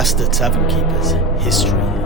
Master Tavern Keeper's History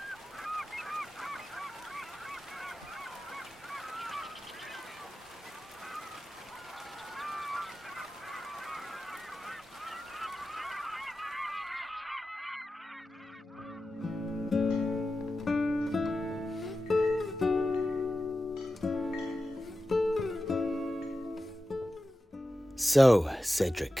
So, Sedrik,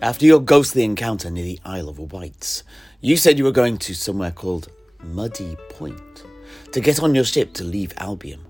after your ghostly encounter near the Isle of Wights, you said you were going to somewhere called Muddy Point to get on your ship to leave Albion.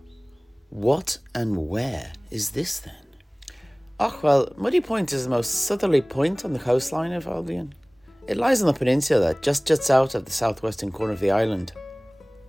What and where is this then? Oh, well, Muddy Point is the most southerly point on the coastline of Albion. It lies on the peninsula that just juts out of the southwestern corner of the island.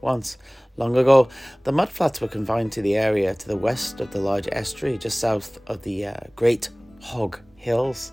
Once, long ago, the mudflats were confined to the area to the west of the large estuary just south of the uh, Great Hog Hills.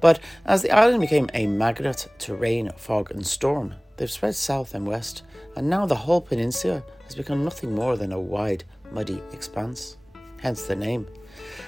But as the island became a magnet to rain, fog, and storm, they've spread south and west, and now the whole peninsula has become nothing more than a wide, muddy expanse. Hence the name.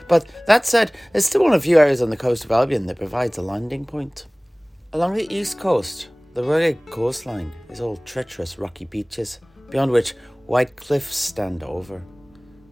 But that said, it's still one of few areas on the coast of Albion that provides a landing point. Along the east coast, the rugged coastline is all treacherous rocky beaches, beyond which white cliffs stand over.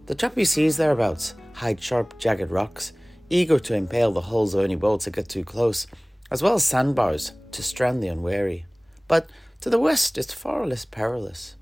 The choppy seas thereabouts hide sharp, jagged rocks eager to impale the hulls of any boats that get too close, as well as sandbars to strand the unwary. But to the west it's far less perilous,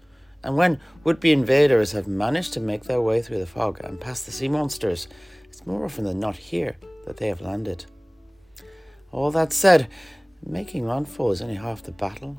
and when would be invaders have managed to make their way through the fog and past the sea monsters, it's more often than not here that they have landed. All that said, making landfall is only half the battle.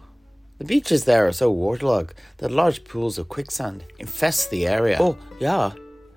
The beaches there are so waterlogged that large pools of quicksand infest the area. Oh, yeah,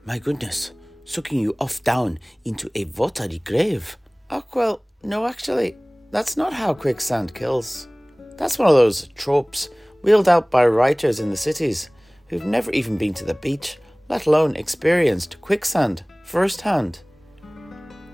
my goodness sucking you off down into a watery grave. Oh, well, no, actually, that's not how quicksand kills. That's one of those tropes wheeled out by writers in the cities who've never even been to the beach, let alone experienced quicksand firsthand.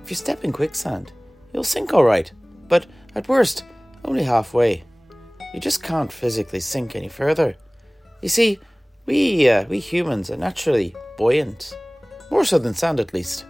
If you step in quicksand, you'll sink all right, but at worst, only halfway. You just can't physically sink any further. You see, we uh, we humans are naturally buoyant. More so than sand, at least.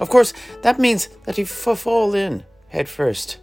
Of course, that means that if you fall in head first,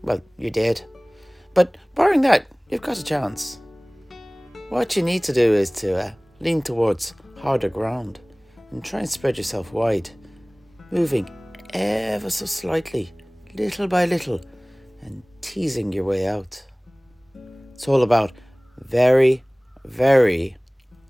well, you're dead. But barring that, you've got a chance. What you need to do is to uh, lean towards harder ground and try and spread yourself wide, moving ever so slightly, little by little, and teasing your way out. It's all about very, very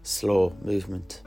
slow movement.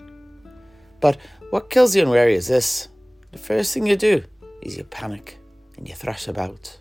But what kills you unwary is this the first thing you do is you panic and you thrash about.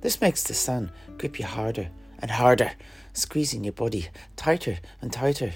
This makes the sand grip you harder and harder, squeezing your body tighter and tighter.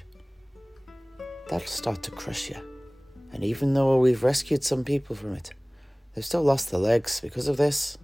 That'll start to crush you. And even though we've rescued some people from it, they've still lost their legs because of this.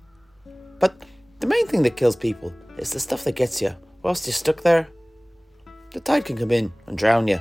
But the main thing that kills people is the stuff that gets you whilst you're stuck there. The tide can come in and drown you.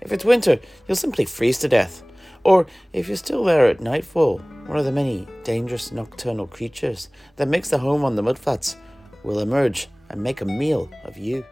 If it's winter, you'll simply freeze to death or, if you're still there at nightfall, one of the many dangerous nocturnal creatures that makes their home on the mudflats will emerge and make a meal of you.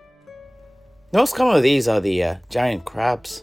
The most common of these are the uh, giant crabs.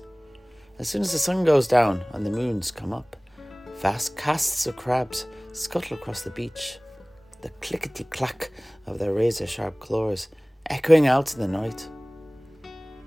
As soon as the sun goes down and the moons come up, vast casts of crabs scuttle across the beach, the clickety clack of their razor sharp claws echoing out in the night.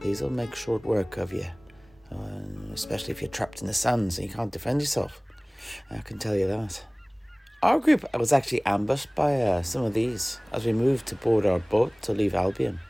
These will make short work of you uh, especially if you're trapped in the sands and you can't defend yourself. I can tell you that. Our group was actually ambushed by uh, some of these as we moved to board our boat to leave Albion.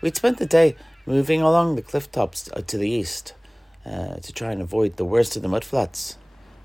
We'd spent the day moving along the cliff tops uh, to the east uh, to try and avoid the worst of the mudflats,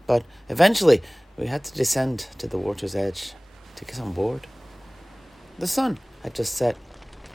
but eventually we had to descend to the water's edge to get on board. The sun had just set,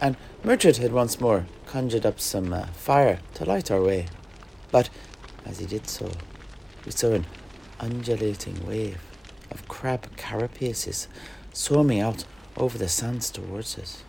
and Murchard had once more conjured up some uh, fire to light our way. But as he did so, we saw an undulating wave of crab carapaces swarming out over the sands towards us.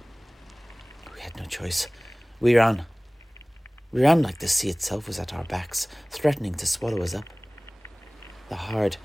We had no choice. We ran. We ran like the sea itself was at our backs, threatening to swallow us up. The hard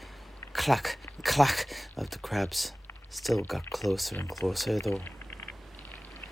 clack, clack of the crabs still got closer and closer, though.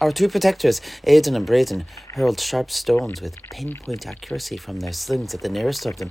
Our two protectors, Aidan and Braden, hurled sharp stones with pinpoint accuracy from their slings at the nearest of them,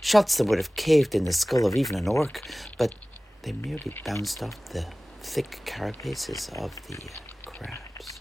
shots that would have caved in the skull of even an orc, but they merely bounced off the thick carapaces of the uh, crabs.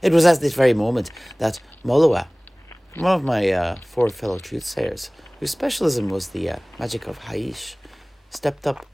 It was at this very moment that Molua, one of my uh, four fellow truthsayers, whose specialism was the uh, magic of Hysh, stepped up,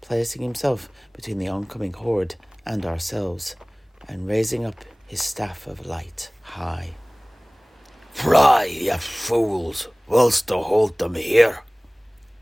placing himself between the oncoming horde and ourselves, and raising up his staff of light high. Fly, ye fools, whilst to hold them here.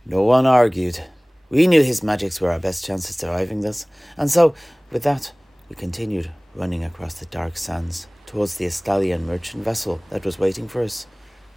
No one argued. We knew his magics were our best chance of surviving this, and so, with that, we continued running across the dark sands towards the Estalian merchant vessel that was waiting for us,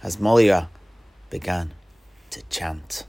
as Molua began to chant.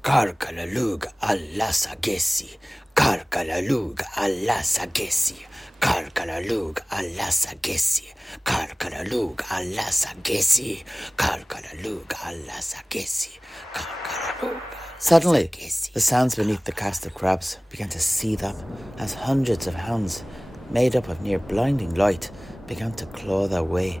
Karkalalug Allah Sagesi, Karkalalug Allah Sagesi, Karkalalug Allah Sagesi, Karkalalug Allah Sagesi, Karkalalug Allah Sagesi, Karkalalug. Suddenly, the sands beneath the cast of crabs began to seethe up as hundreds of hands, made up of near blinding light, began to claw their way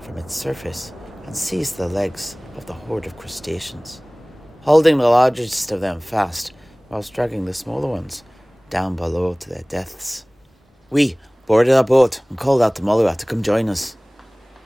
from its surface and seize the legs of the horde of crustaceans, holding the largest of them fast whilst dragging the smaller ones down below to their deaths. We boarded our boat and called out to Molua to come join us.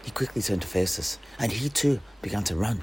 He quickly turned to face us, and he too began to run,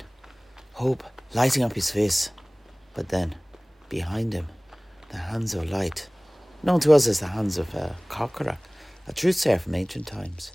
hope lighting up his face. But then, behind him, the hands of light, known to us as the hands of uh, Kokora, a truthsayer from ancient times,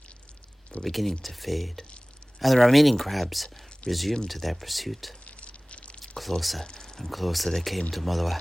were beginning to fade, and the remaining crabs resumed their pursuit. Closer and closer they came to Molua,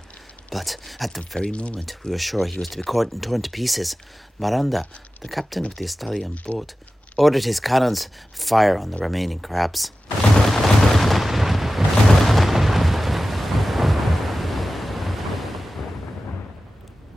but at the very moment we were sure he was to be caught and torn to pieces, Miranda, the captain of the Estalian boat, ordered his cannons fire on the remaining crabs.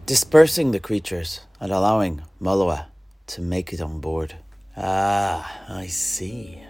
Dispersing the creatures and allowing Molua to make it on board. Ah, I see.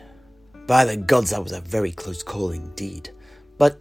By the gods, that was a very close call indeed. But,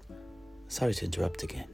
sorry to interrupt again.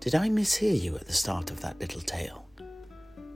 Did I mishear you at the start of that little tale?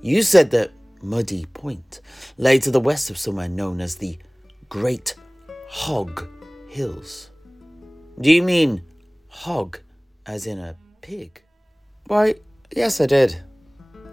You said that Muddy Point lay to the west of somewhere known as the Great Hog Hills. Do you mean hog as in a pig? Why, yes, I did.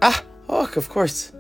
Ah, oh, of course.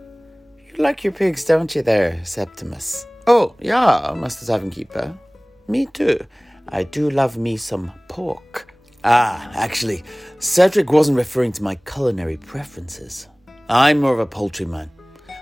You like your pigs, don't you, there, Septimus? Oh, yeah, Master Keeper. Me too. I do love me some pork. Ah, actually, Sedrik wasn't referring to my culinary preferences. I'm more of a poultry man.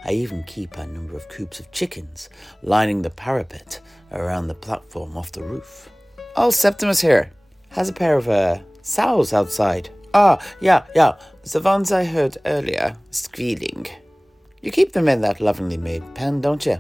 I even keep a number of coops of chickens lining the parapet around the platform off the roof. Oh, Septimus here has a pair of uh, sows outside. Ah, yeah, yeah, the ones I heard earlier squealing. You keep them in that lovingly made pen, don't you?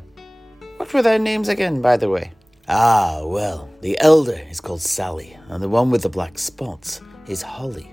What were their names again, by the way? Ah, well, the elder is called Sally, and the one with the black spots is Holly,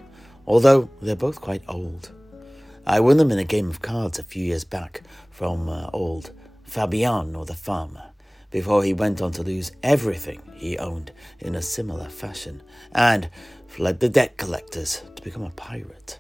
although they're both quite old. I won them in a game of cards a few years back from uh, old or the farmer, before he went on to lose everything he owned in a similar fashion, and fled the debt collectors to become a pirate.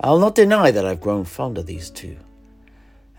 I'll not deny that I've grown fond of these two,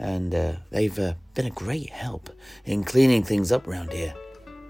and uh, they've uh, been a great help in cleaning things up round here.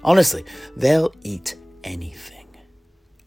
Honestly, they'll eat anything.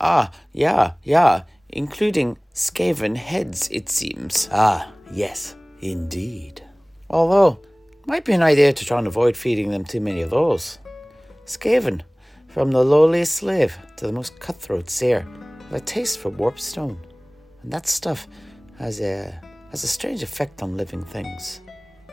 Ah, yeah, yeah, including skaven heads, it seems. Ah, yes, indeed. Although, might be an idea to try and avoid feeding them too many of those. Skaven, from the lowliest slave to the most cutthroat seer, have a taste for warpstone, and that stuff has a has a strange effect on living things.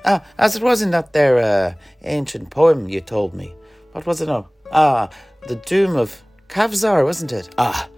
Ah, as it was in that there uh, ancient poem you told me. What was it now? Ah, the doom of Kavzar, wasn't it? Ah,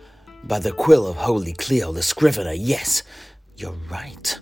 by the quill of Holy Cleo, the scrivener, yes, you're right.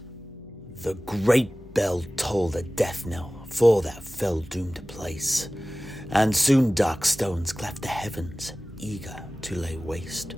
The great bell tolled a death knell for that fell doomed place, and soon dark stones cleft the heavens, eager to lay waste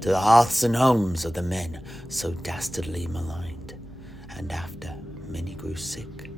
to the hearths and homes of the men so dastardly maligned, and after many grew sick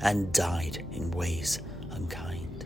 and died in ways unkind.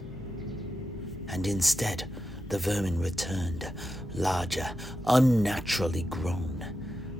And instead, the vermin returned, larger, unnaturally grown,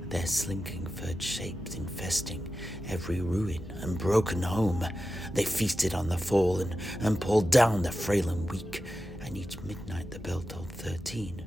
their slinking furred shapes infesting every ruin and broken home. They feasted on the fallen and pulled down the frail and weak, and each midnight the bell tolled thirteen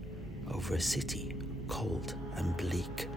over a city cold and bleak,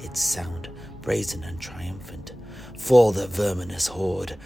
its sound brazen and triumphant, for the verminous horde,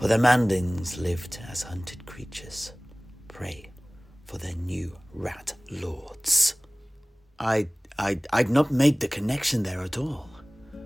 for the Manlings lived as hunted creatures, prey for their new rat lords. I, I, I'd not made the connection there at all.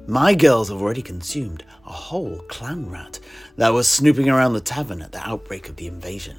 My girls have already consumed a whole clan rat that was snooping around the tavern at the outbreak of the invasion.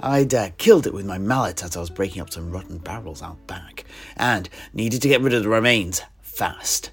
I'd uh, killed it with my mallet as I was breaking up some rotten barrels out back, and needed to get rid of the remains fast.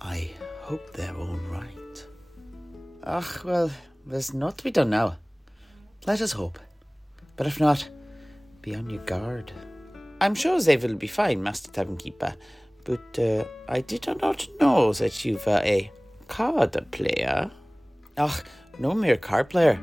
I hope they're all right. Ach, well, there's naught to be done now. Let us hope. But if not, be on your guard. I'm sure they will be fine, Master Tavern Keeper, but uh, I did not know that you were a card player. Ach, no mere card player.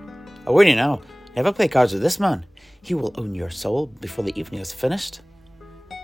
I warn you now, never play cards with this man. He will own your soul before the evening is finished.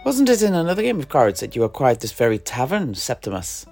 Wasn't it in another game of cards that you acquired this very tavern, Septimus?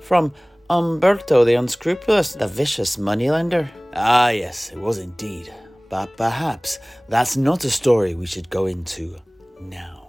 From Umberto the Unscrupulous, the vicious moneylender? Ah, yes, it was indeed. But perhaps that's not a story we should go into now.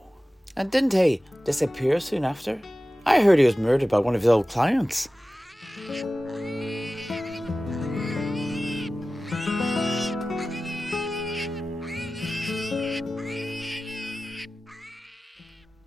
And didn't he disappear soon after? I heard he was murdered by one of his old clients.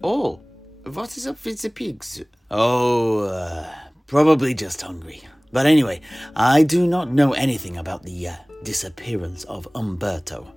Oh, what is up with the pigs? Oh, uh, probably just hungry. But anyway, I do not know anything about the uh, disappearance of Umberto.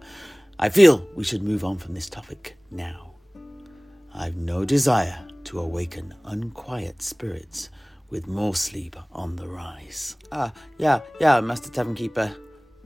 I feel we should move on from this topic now. I've no desire to awaken unquiet spirits with more sleep on the rise. Ah, yeah, yeah, Master Tavern Keeper.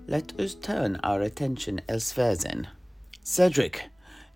Let us turn our attention elsewhere then. Sedrik,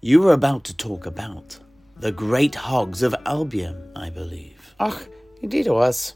you were about to talk about the great hogs of Albion, I believe. Ach, indeed it was.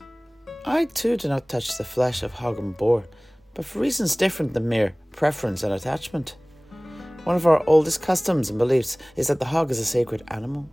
I too do not touch the flesh of hog and boar, but for reasons different than mere preference and attachment. One of our oldest customs and beliefs is that the hog is a sacred animal.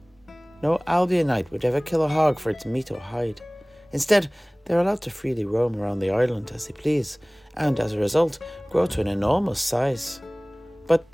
No Albionite would ever kill a hog for its meat or hide. Instead, they are allowed to freely roam around the island as they please, and as a result, grow to an enormous size. But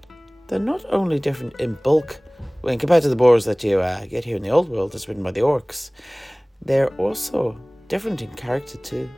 they're not only different in bulk when compared to the boars that you uh, get here in the old world as ridden by the orcs, they're also different in character too.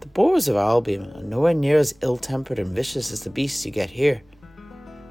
The boars of Albion are nowhere near as ill tempered and vicious as the beasts you get here.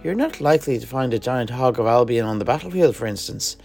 You're not likely to find a giant hog of Albion on the battlefield, for instance.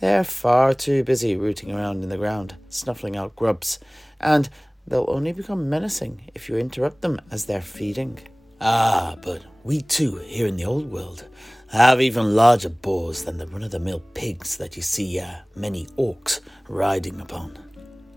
They're far too busy rooting around in the ground, snuffling out grubs, and they'll only become menacing if you interrupt them as they're feeding. Ah, but we too, here in the old world, have even larger boars than the run of the mill pigs that you see uh, many orcs riding upon.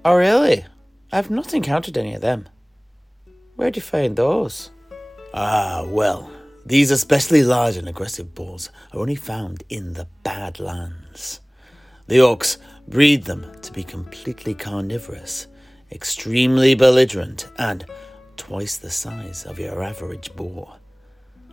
Oh, really? I've not encountered any of them. Where'd you find those? Ah, well, these especially large and aggressive boars are only found in the Badlands. The orcs breed them to be completely carnivorous, extremely belligerent, and twice the size of your average boar.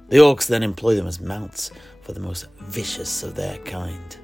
The orcs then employ them as mounts for the most vicious of their kind.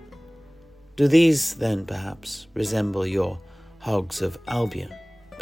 Do these then perhaps resemble your hogs of Albion,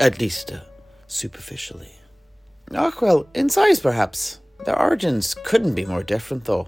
at least uh, superficially? Oh, well, in size perhaps. Their origins couldn't be more different, though.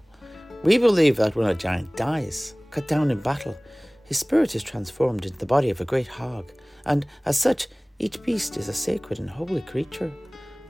We believe that when a giant dies, cut down in battle, his spirit is transformed into the body of a great hog, and as such, each beast is a sacred and holy creature.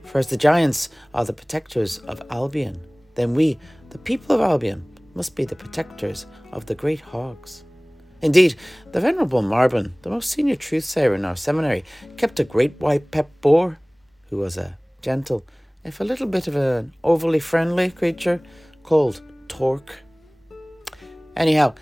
For as the giants are the protectors of Albion, then we, the people of Albion, must be the protectors of the great hogs. Indeed, the Venerable Marbon, the most senior truth-sayer in our seminary, kept a great white pet boar, who was a gentle, if a little bit of an overly friendly creature, called Torque. Anyhow,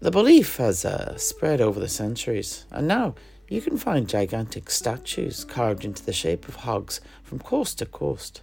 the belief has uh, spread over the centuries, and now you can find gigantic statues carved into the shape of hogs from coast to coast.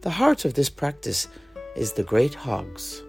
The heart of this practice is the great hogs.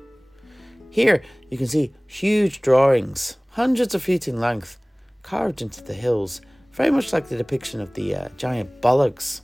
Here you can see huge drawings, hundreds of feet in length, carved into the hills, very much like the depiction of the uh, giant bollocks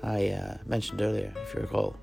I uh, mentioned earlier, if you recall.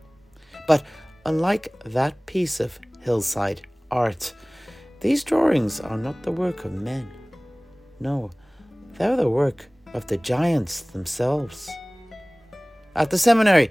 But unlike that piece of hillside art, these drawings are not the work of men. No, they're the work of the giants themselves. At the seminary,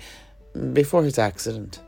before his accident,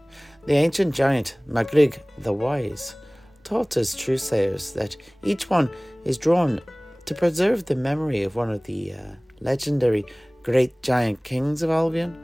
the ancient giant Magrig the Wise taught us truthsayers that each one is drawn to preserve the memory of one of the uh, legendary great giant kings of Albion,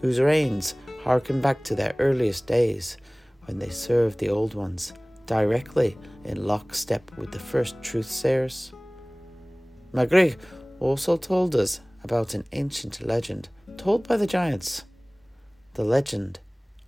whose reigns harken back to their earliest days when they served the old ones directly in lockstep with the first truthsayers. Magrig also told us about an ancient legend told by the giants the legend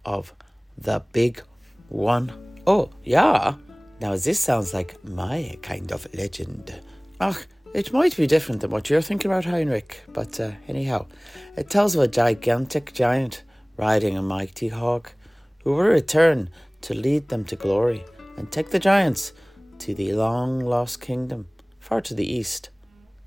of the Big One. Oh, yeah. Now, this sounds like my kind of legend. Ach, it might be different than what you're thinking about, Heinrich, but uh, anyhow, it tells of a gigantic giant riding a mighty hawk who will return to lead them to glory and take the giants to the long lost kingdom far to the east,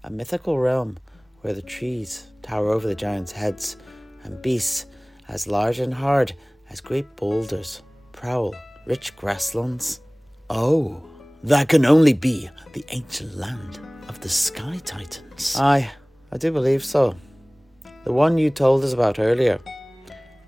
a mythical realm where the trees tower over the giants' heads and beasts as large and hard as great boulders prowl rich grasslands. Oh, that can only be the ancient land of the Sky Titans. Aye, I do believe so. The one you told us about earlier.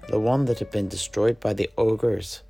The one that had been destroyed by the ogres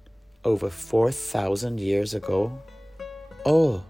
over 4,000 years ago. Oh,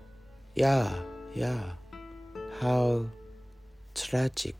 yeah, yeah. How tragic.